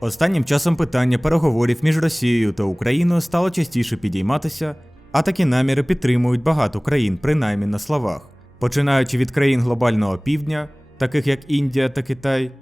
Останнім часом питання переговорів між Росією та Україною стало частіше підійматися, а такі наміри підтримують багато країн, принаймні на словах, починаючи від країн глобального півдня, таких як Індія та Китай,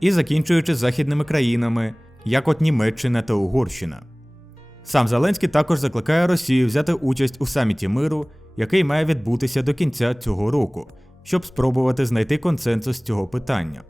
і закінчуючи західними країнами, як от Німеччина та Угорщина. Сам Зеленський також закликає Росію взяти участь у саміті миру, який має відбутися до кінця цього року, щоб спробувати знайти консенсус цього питання.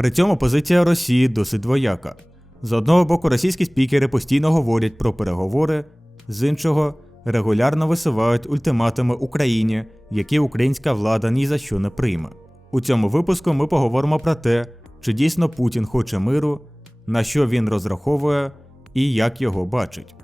При цьому позиція Росії досить двояка. З одного боку, російські спікери постійно говорять про переговори, з іншого регулярно висувають ультиматуми Україні, які українська влада ні за що не прийме. У цьому випуску ми поговоримо про те, чи дійсно Путін хоче миру, на що він розраховує і як його бачить.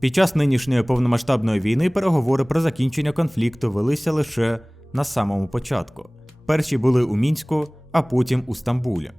Під час нинішньої повномасштабної війни переговори про закінчення конфлікту велися лише на самому початку. Перші були у Мінську, а потім у Стамбулі.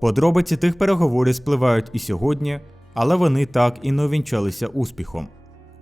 Подробиці тих переговорів спливають і сьогодні, але вони так і не увінчалися успіхом.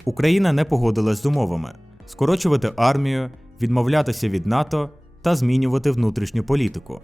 Україна не погодилась з умовами скорочувати армію, відмовлятися від НАТО та змінювати внутрішню політику.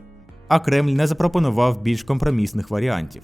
А Кремль не запропонував більш компромісних варіантів.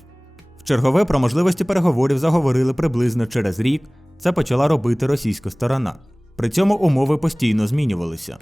В чергове про можливості переговорів заговорили приблизно через рік. Це почала робити російська сторона. При цьому умови постійно змінювалися.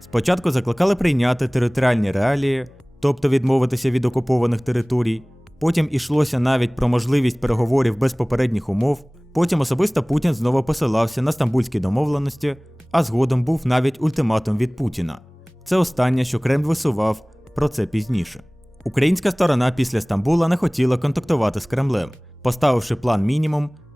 Спочатку закликали прийняти територіальні реалії, тобто відмовитися від окупованих територій. Потім ішлося навіть про можливість переговорів без попередніх умов. Потім особисто Путін знову посилався на стамбульські домовленості, а згодом був навіть ультиматум від Путіна. Це останнє, що Кремль висував про це пізніше. Українська сторона після Стамбула не хотіла контактувати з Кремлем, поставивши план мінімум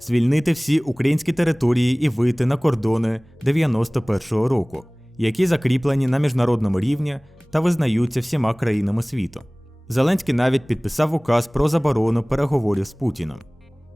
звільнити всі українські території і вийти на кордони 91-го року, які закріплені на міжнародному рівні та визнаються всіма країнами світу. Зеленський навіть підписав указ про заборону переговорів з Путіном.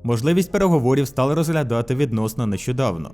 Можливість переговорів стали розглядати відносно нещодавно.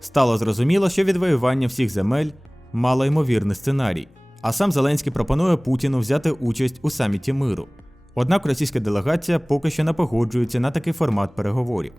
Стало зрозуміло, що відвоювання всіх земель мало ймовірний сценарій, а сам Зеленський пропонує Путіну взяти участь у саміті миру. Однак російська делегація поки що не погоджується на такий формат переговорів.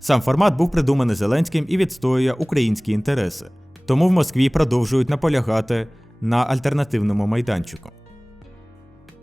Сам формат був придуманий Зеленським і відстоює українські інтереси, тому в Москві продовжують наполягати на альтернативному майданчику.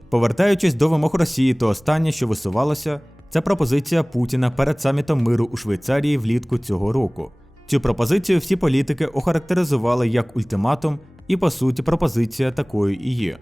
Повертаючись до вимог Росії, то останнє, що висувалося, це пропозиція Путіна перед самітом миру у Швейцарії влітку цього року. Цю пропозицію всі політики охарактеризували як ультиматум, і по суті пропозиція такою і є.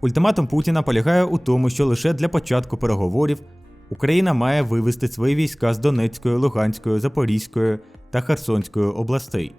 Ультиматум Путіна полягає у тому, що лише для початку переговорів Україна має вивести свої війська з Донецької, Луганської, Запорізької та Херсонської областей.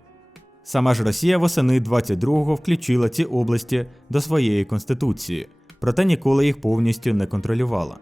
Сама ж Росія восени 22-го включила ці області до своєї конституції, проте ніколи їх повністю не контролювала.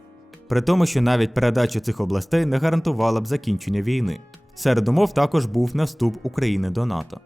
При тому, що навіть передача цих областей не гарантувала б закінчення війни. Серед умов також був не вступ України до НАТО.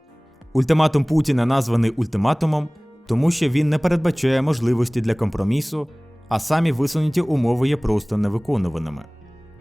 Ультиматум Путіна названий ультиматумом, тому що він не передбачає можливості для компромісу, а самі висунуті умови є просто невиконуваними.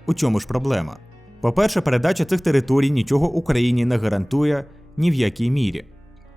У чому ж проблема? По-перше, передача цих територій нічого Україні не гарантує ні в якій мірі,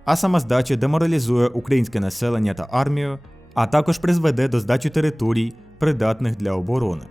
а сама здача деморалізує українське населення та армію, а також призведе до здачі територій, придатних для оборони.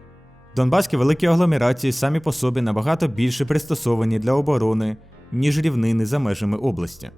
Донбаські великі агломерації самі по собі набагато більше пристосовані для оборони, ніж рівнини за межами області.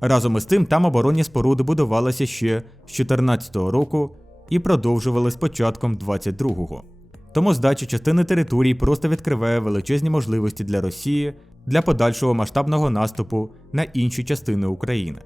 Разом із тим, там оборонні споруди будувалися ще з 2014 року і продовжували з початком 22-го. Тому здача частини територій просто відкриває величезні можливості для Росії для подальшого масштабного наступу на інші частини України.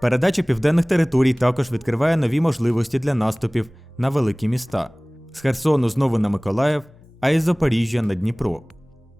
Передача південних територій також відкриває нові можливості для наступів на великі міста з Херсону знову на Миколаїв, а із Запоріжжя на Дніпро.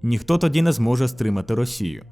Ніхто тоді не зможе стримати Росію.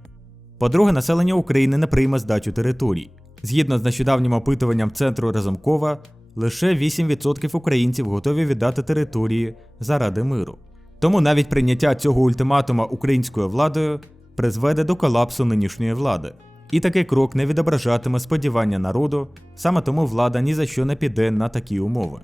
По-друге, населення України не прийме здачу територій. Згідно з нещодавнім опитуванням центру Разумкова, лише 8% українців готові віддати території заради миру. Тому навіть прийняття цього ультиматума українською владою призведе до колапсу нинішньої влади. І такий крок не відображатиме сподівання народу, саме тому влада ні за що не піде на такі умови.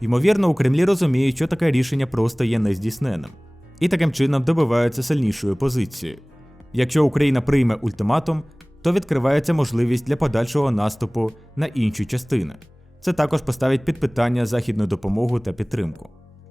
Ймовірно, у Кремлі розуміють, що таке рішення просто є нездійсненним, і таким чином добиваються сильнішої позиції. Якщо Україна прийме ультиматум, то відкривається можливість для подальшого наступу на інші частини. Це також поставить під питання західну допомогу та підтримку.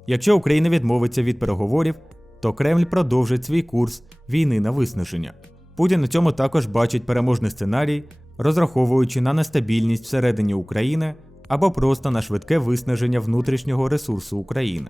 Якщо Україна відмовиться від переговорів, то Кремль продовжить свій курс війни на виснаження. Путін у цьому також бачить переможний сценарій, розраховуючи на нестабільність всередині України або просто на швидке виснаження внутрішнього ресурсу України.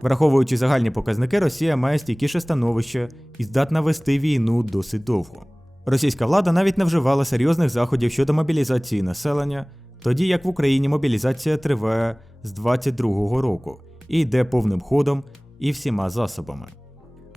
Враховуючи загальні показники, Росія має стійкіше становище і здатна вести війну досить довго. Російська влада навіть не вживала серйозних заходів щодо мобілізації населення, тоді як в Україні мобілізація триває з 22-го року і йде повним ходом і всіма засобами.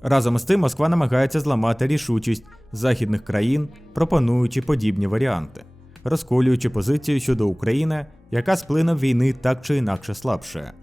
Разом з тим Москва намагається зламати рішучість західних країн, пропонуючи подібні варіанти, розколюючи позицію щодо України, яка з плином війни так чи інакше слабшає.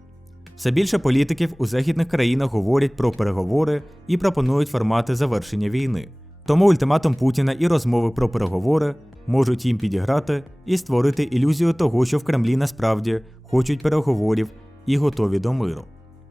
Все більше політиків у західних країнах говорять про переговори і пропонують формати завершення війни. Тому ультиматум Путіна і розмови про переговори можуть їм підіграти і створити ілюзію того, що в Кремлі насправді хочуть переговорів і готові до миру.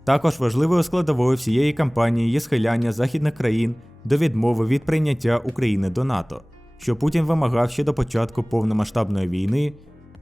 Також важливою складовою всієї кампанії є схиляння західних країн до відмови від прийняття України до НАТО, що Путін вимагав ще до початку повномасштабної війни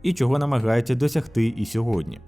і чого намагається досягти і сьогодні.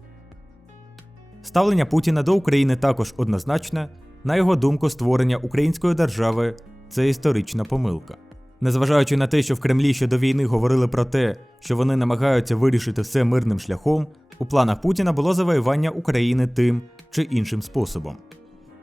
Ставлення Путіна до України також однозначне, на його думку, створення української держави це історична помилка. Незважаючи на те, що в Кремлі ще до війни говорили про те, що вони намагаються вирішити все мирним шляхом, у планах Путіна було завоювання України тим чи іншим способом.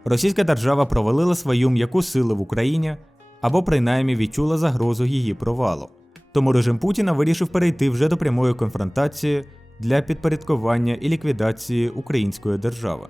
Російська держава провалила свою м'яку силу в Україні або принаймні відчула загрозу її провалу. Тому режим Путіна вирішив перейти вже до прямої конфронтації для підпорядкування і ліквідації української держави.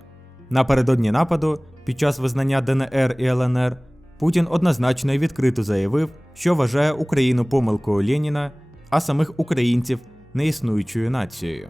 Напередодні нападу, під час визнання ДНР і ЛНР, Путін однозначно і відкрито заявив, що вважає Україну помилкою Леніна, а самих українців неіснуючою нацією.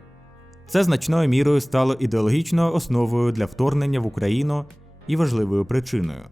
Це значною мірою стало ідеологічною основою для вторгнення в Україну і важливою причиною.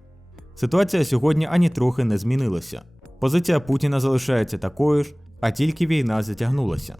Ситуація сьогодні ані трохи не змінилася. Позиція Путіна залишається такою ж, а тільки війна затягнулася.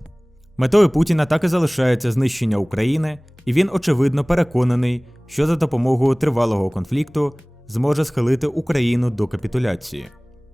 Метою Путіна так і залишається знищення України, і він очевидно переконаний, що за допомогою тривалого конфлікту зможе схилити Україну до капітуляції.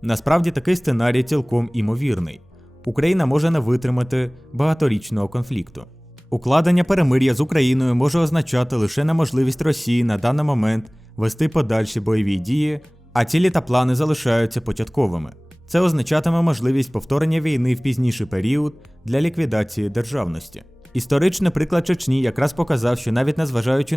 Насправді такий сценарій цілком імовірний. Україна може не витримати багаторічного конфлікту. Укладення перемир'я з Україною може означати лише неможливість Росії на даний момент вести подальші бойові дії, а цілі та плани залишаються початковими. Це означатиме можливість повторення війни в пізніший період для ліквідації державності. Історичний приклад Чечні якраз показав, що навіть незважаючи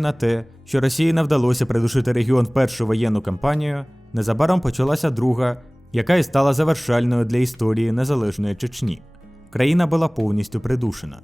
на те, що Росії не вдалося придушити регіон в першу воєнну кампанію, незабаром почалася друга, яка і стала завершальною для історії незалежної Чечні. Країна була повністю придушена.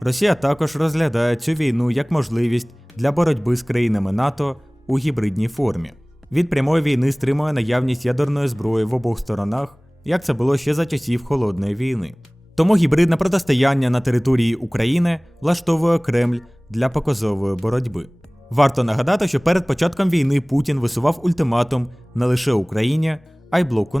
Росія також розглядає цю війну як можливість для боротьби з країнами НАТО у гібридній формі. Від прямої війни стримує наявність ядерної зброї в обох сторонах, як це було ще за часів холодної війни. Тому гібридне протистояння на території України влаштовує Кремль для показової боротьби. Варто нагадати, що перед початком війни Путін висував ультиматум не лише Україні, а й блоку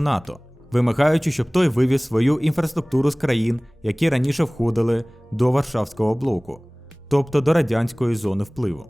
НАТО, вимагаючи, щоб той вивів свою інфраструктуру з країн, які раніше входили до Варшавського блоку, тобто до радянської зони впливу.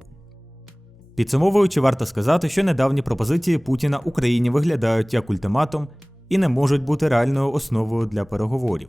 Підсумовуючи, варто сказати, що недавні пропозиції Путіна Україні виглядають як ультиматум і не можуть бути реальною основою для переговорів.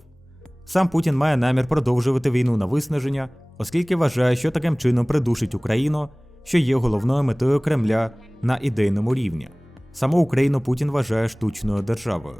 Сам Путін має намір продовжувати війну на виснаження, оскільки вважає, що таким чином придушить Україну, що є головною метою Кремля на ідейному рівні. Саму Україну Путін вважає штучною державою.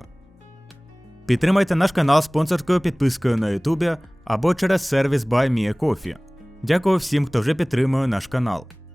Підтримайте наш канал спонсорською підпискою на Ютубі або через сервіс BuyMeACoffee. Дякую всім, хто вже підтримує наш канал.